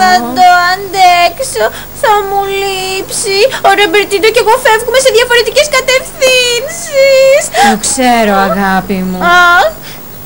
θα το αντέξω. Θα μου λείψει. Ο Ρομπερτίνο και εγώ φεύγουμε σε διαφορετικές κατευθύνσεις. Το ξέρω αγάπη μου. Αχ,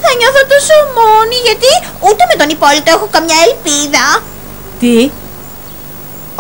θα νιώθω τόσο μόνη γιατί ούτε με τον Υπόλοιπο έχω καμιά ελπίδα. Τι;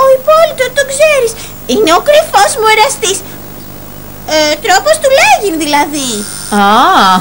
Ο Υπόλοιπο το ξέρεις. Είναι ο κρυφός μου εραστής. Ε, τρόπος του λέγει δηλαδή. Α, Α,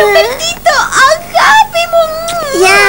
Ρομπερτίτο, αγάπη μου! Γεια.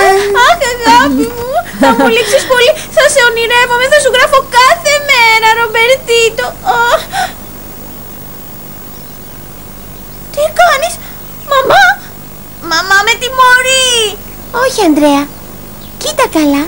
Αχ, αγάπη μου! Θα μου λείψεις πολύ, θα σε ονειρεύομαι, θα σου γράφω κάθε μέρα, Ρομπερτίτο! Αχ. Τι κάνεις, μαμά! Μαμά με τιμωρεί! Όχι, Ανδρέα. Κοίτα καλά.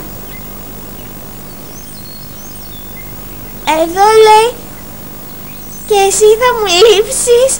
Εδώ λέει και εσύ θα μου λείψεις.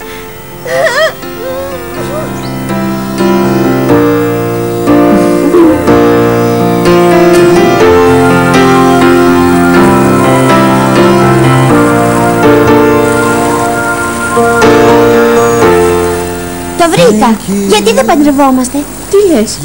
Βρήκα. Γιατί δεν παντρευόμαστε; τι λες;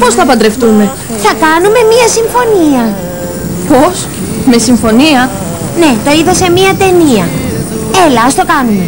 Πώς θα παντρευτούμε; Θα κάνουμε μία συμφωνία. Πώς; Με συμφωνία; Ναι, το είδα σε μία ταινία. Έλα, ας το κάνουμε.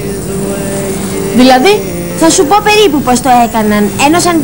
Δηλαδή; Θα σου πω περίπου πώς το έκαναν. Ένωσαν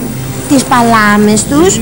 τις παλάμες τους.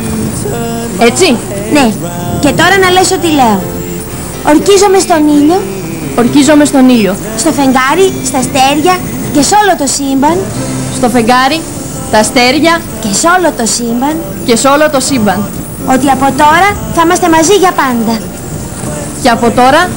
Έτσι; Ναι, και τώρα να λες ό,τι λέω. Ορκίζομαι στον ήλιο, Ορκίζομαι στον ήλιο. στο φεγγάρι, στα αστέρια και σε όλο το σύμπαν Στο φεγγάρι, τα αστέρια και σε όλο το σύμπαν και σε όλο το σύμπαν. ότι από τώρα θα είμαστε μαζί για πάντα. Και από τώρα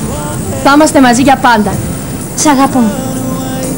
θα είμαστε μαζί για πάντα. Σ' αγαπώ.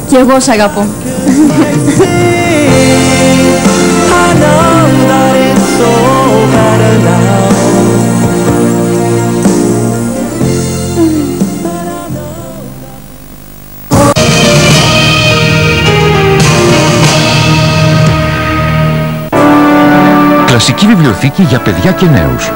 Και εγώ σ' αγαπώ. βιβλιοθήκη για παιδιά και νέους.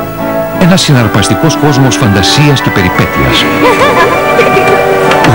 Ένας συναρπαστικός κόσμος φαντασίας και περιπέτειας.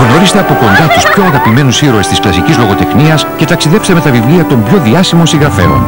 Γνωρίστε από κοντά τους πιο αγαπημένους ήρωες της κλασικής λογοτεχνίας και ταξιδέψτε με τα βιβλία των πιο διάσημων συγγραφέων.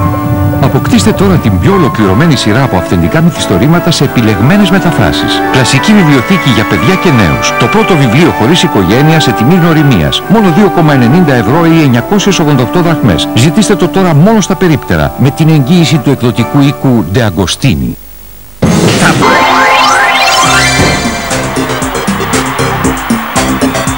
Αποκτήστε τώρα την πιο ολοκληρωμένη σειρά από αυθεντικά μυθιστορήματα σε επιλεγμένες μεταφράσεις. Κλασική βιβλιοθήκη για παιδιά και νέους. Το πρώτο βιβλίο χωρίς οικογένεια σε τιμή γνωριμίας. Μόνο 2,90 ευρώ ή 988 δραχμές. Ζητήστε το τώρα μόνο στα περίπτερα με την εγγύηση του εκδοτικού οίκου De Agostini.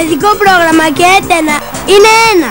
Παιδικό πρόγραμμα και έτενα είναι ένα.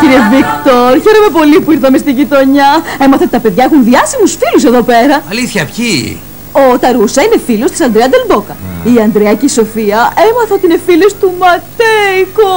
Κύριε Βίκτορ, χαίρομαι πολύ που ήρθαμε στη γειτονιά. Έμαθα ότι τα παιδιά έχουν διάσημους φίλους εδώ πέρα. Αλήθεια, ποιοι; Ο Ταρούσα είναι φίλος της Ανδρέα Ντελμπόκα. Η Ανδρέα και η Σοφία έμαθα ότι είναι φίλες του Ματέικο.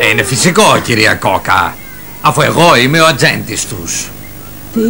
Ε, Είναι φυσικό, κυρία Κόκα. Αφού εγώ είμαι ο ατζέντης τους. Τι;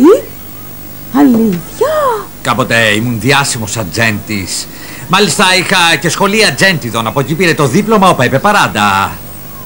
Αλήθεια; Κάποτε ήμουν διάσημος ατζέντης. Μάλιστα είχα και σχολεία ατζέντιδων. Από εκεί πήρε το δίπλωμα ο Πέπε Παράντα.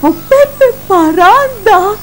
Ο Πέπε Παράντα.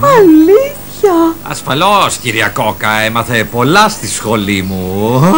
Αλήθεια. Ασφαλώς, κυρία Κόκα, έμαθε πολλά στη σχολή μου. Α,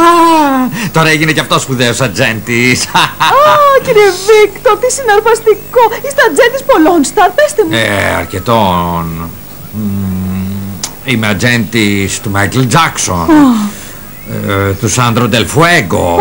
Τώρα έγινε και αυτός σπουδαίος ατζέντης. Α, κύριε Βίκτορ, τι συναρπαστικό. Είστε ατζέντης πολλών σταρ, πέστε μου. Ε, αρκετών. Μμμ, Είμαι ατζέντης του Μάικλ Τζάκσον. ε, του Σάντρο Ντελφουέγκο.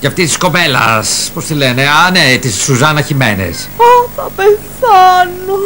Και αυτή της κοπέλας, πώς τη λένε, Α, ναι, της Σουζάνα Χιμένες. Α, θα πεθάνω.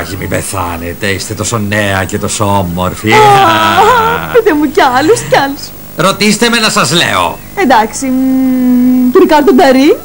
Όχι, μην πεθάνετε, είστε τόσο νέα και τόσο όμορφοι. Α, Πείτε μου κι άλλους κι άλλους. Ρωτήστε με να σας λέω. Εντάξει, μ, του Ρικάρντο Νταρί.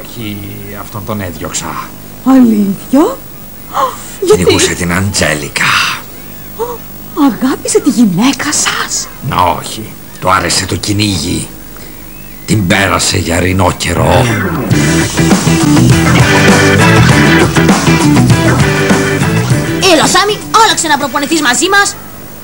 Όχι, αυτόν τον έδιωξα. Αλήθεια; Α, Γιατί; Κυνηγούσε την Αντζέλικα. Αγάπησε τη γυναίκα σας. Να όχι, του άρεσε το κυνήγι. Την πέρασε για ρινόκερο. Έλα, Σάμι, άλλαξε να προπονηθείς μαζί μας.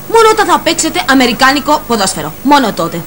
Μόνο όταν θα παίξετε αμερικάνικο ποδόσφαιρο. Μόνο τότε.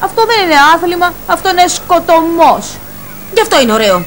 Αυτό δεν είναι άθλημα, αυτό είναι σκοτωμός. Γι' αυτό είναι ωραίο.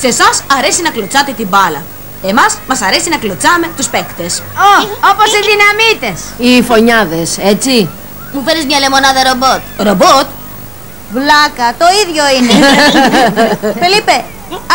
Σε εσάς αρέσει να κλωτσάτε την μπάλα. Εμάς μας αρέσει να κλωτσάμε τους παίκτες. Ω, όπως οι δυναμίτες. Οι φωνιάδες, έτσι. Μου φέρεις μια λεμονάδα ρομπότ. Ρομπότ, Βλάκα, το ίδιο είναι. Φελίπε,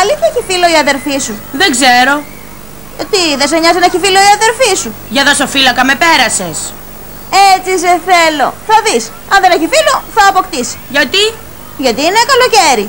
αλήθεια έχει φίλο η αδερφή σου; δεν ξέρω. Ε, Τι, δεν σε νοιάζει να έχει φίλο η αδερφή σου; Για δασοφύλακα με πέρασες. Έτσι σε θέλω. Θα δεις, αν δεν έχει φίλο θα αποκτήσει. Γιατί, Γιατί είναι καλοκαίρι.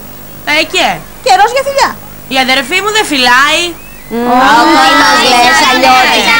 ε, και, Καιρός για φιλιά. η αδερφή μου δεν φυλάει. Μη μας λες αλλιώτικα.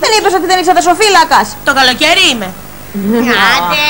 Δεν είπες ότι δεν είσαι αδερφοφύλακας. Το καλοκαίρι είμαι. Άντε.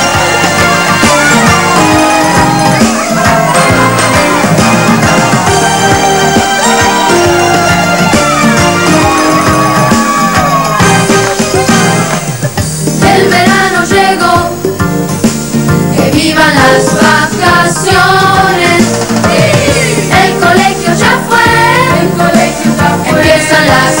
Las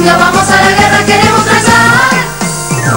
todos los indios vamos a la guerra, queremos transar.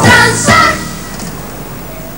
Transar.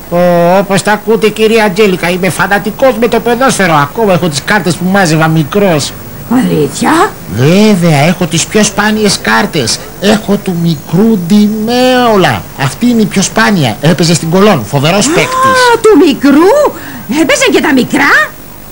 Ω, όπως τα ακούτε κυρία Αντζέλικα, είμαι φανατικός με το ποδόσφαιρο. Ακόμα έχω τις κάρτες που μάζευα μικρός. Αλήθεια; Βέβαια, έχω τις πιο σπάνιες κάρτες. Έχω του μικρού Ντιμέολα. Αυτή είναι η πιο σπάνια. Έπαιζε στην κολόν. Φοβερός παίκτης. Α, του μικρού; Έπαιζαν και τα μικρά;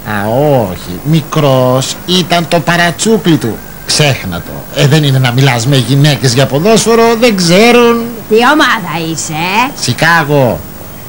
Α, όχι. Μικρός ήταν το παρατσούκλι του. Ξέχνα το. Ε, δεν είναι να μιλάς με γυναίκες για ποδόσφαιρο. Δεν ξέρουν. Τι ομάδα είσαι, ε; Σικάγο.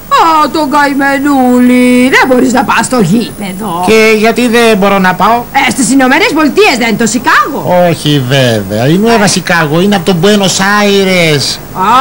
Α, τον καημενούλη. Δεν μπορείς να πας στο γήπεδο. Και γιατί δεν μπορώ να πάω; Ε, στις Ηνωμένες Πολιτείες δεν είναι το Σικάγο. Όχι βέβαια. Η Νουέβα Σικάγο είναι από τον Buenos Aires. Α,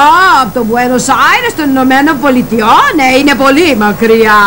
από το Buenos Aires των Ηνωμένων Πολιτειών, ναι, είναι πολύ μακριά.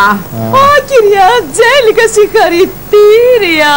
Α, κυρία Αντζέλικα, συγχαρητήρια.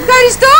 Ευχαριστώ.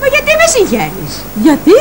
Μα γιατί με συγχαίρεις. Γιατί,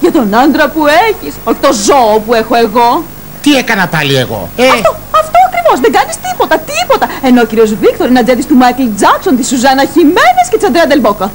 για τον άντρα που έχεις, όχι το ζώο που έχω εγώ. Τι έκανα πάλι εγώ. Ε, Αυτό, αυτό ακριβώς, δεν κάνεις τίποτα, τίποτα. Ενώ ο κύριος Βίκτορ είναι ατζέντης του Μάικλ Τζάκσον, της Σουζάνα Χιμένες και της Αντρέα Ντελμπόκα.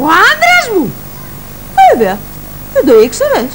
Ο άντρας μου. Βέβαια, δεν το ήξερες.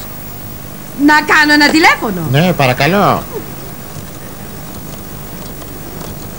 Να κάνω ένα τηλέφωνο. ναι, παρακαλώ.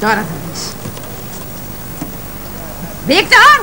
Τώρα θα δεις. Βίκτορ!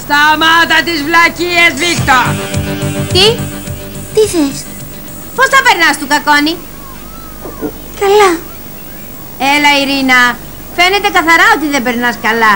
Σταμάτα τις βλακίες, Βίκτορ! Τι, τι θες; Πώς θα περνάς του κακόνι; Καλά. Έλα, Ειρήνα. Φαίνεται καθαρά ότι δεν περνάς καλά.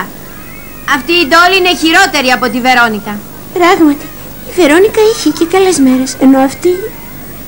Αυτή η Ντόλη είναι χειρότερη από τη Βερόνικα. Πράγματι, η Βερόνικα είχε και καλές μέρες, ενώ αυτή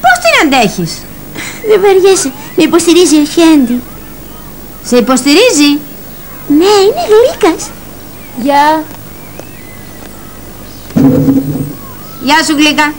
Πώς την αντέχεις; δεν βαριέσαι. Με υποστηρίζει ο Χέντι. Σε υποστηρίζει; Ναι, είναι γλύκας. Γεια. Γεια σου, Γλύκα.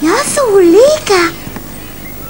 Γεια σου, γλύκα.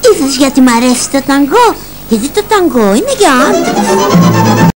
Είδες γιατί μ' αρέσει το ταγκό; Γιατί το ταγκό είναι για άντρες.